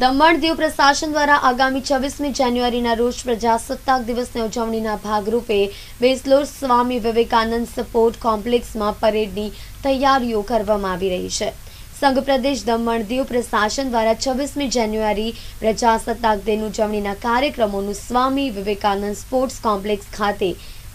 દમણ દીવ પ્રશાસન દ્વારા આગામી છવ્વીસમી જાન્યુઆરીના રોજ પ્રજાસત્તાક દિવસની ઉજવણીના ભાગરૂપે બેસલોર સ્વામી વિવેકાનંદ સપોર્ટ કોમ્પ્લેક્સમાં પરેડની તૈયારીઓ કરવામાં આવી રહી છે. સંઘ પ્રદેશ દમણ દીવ પ્રશાસન દ્વારા છવ્વીસમી જાન્યુઆરી પ્રજાસત્તાક દિન ઉજવણીના કાર્યક્રમોનું સ્વામી વિવેકાનંદ સ્પોર્ટ્સ કોમ્પ્લેક્સ ખાતે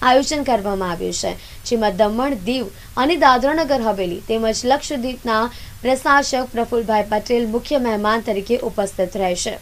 આયોજન કરવામાં આવ્યું છે. જેમાં દમણ દીવ અને દાદરાનગર હવેલી તેમજ લક્ષદ્વીપના પ્રશાસક પ્રફુલભાઈ પટેલ મુખ્ય મહેમાન તરીકે ઉપસ્થિત રહેશે.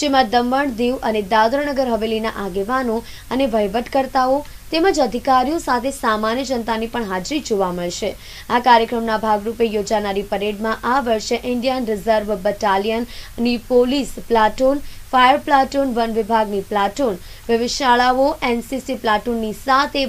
જેમાં દમણ દીવ અને દાદરાનગર હવેલીના આગેવાનો અને વહીવટકર્તાઓ તેમજ અધિકારીઓ સાથે સામાન્ય જનતાની પણ હાજરી જોવા મળશે. આ કાર્યક્રમના ભાગરૂપે યોજાનારી પરેડમાં આ વર્ષે ઇન્ડિયન રિઝર્વ બટાલિયનની પોલીસ પ્લાટૂન, ફાયર પ્લાટૂન, વન વિભાગની પ્લાટૂન વિવિધ શાળાઓ એનસીસી પ્લાટૂનની સાથે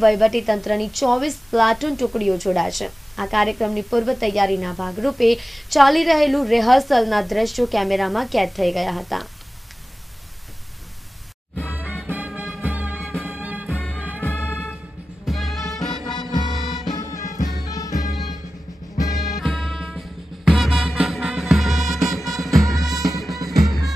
તંત્રની ચોવીસ પ્લાટૂન ટુકડીઓ જોડાશે આ કાર્યક્રમની પૂર્વ તૈયારીના ભાગરૂપે ચાલી રહેલું રિહર્સલના દ્રશ્યો કેમેરામાં કેદ થઈ ગયા હતા.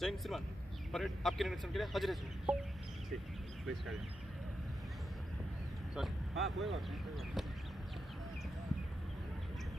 जैन श्रीमान। परेड आपके निरीक्षण के लिए हाजिर है ठीक प्लीज़ करिए सर हाँ कोई बात नहीं कोई बात नहीं।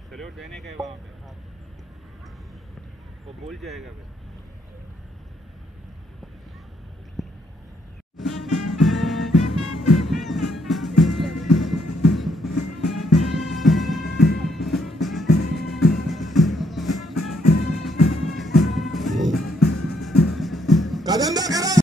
सैल्यूट देने का है वहाँ पे। वो भूल जाएगा फिर। Kadanda Karan.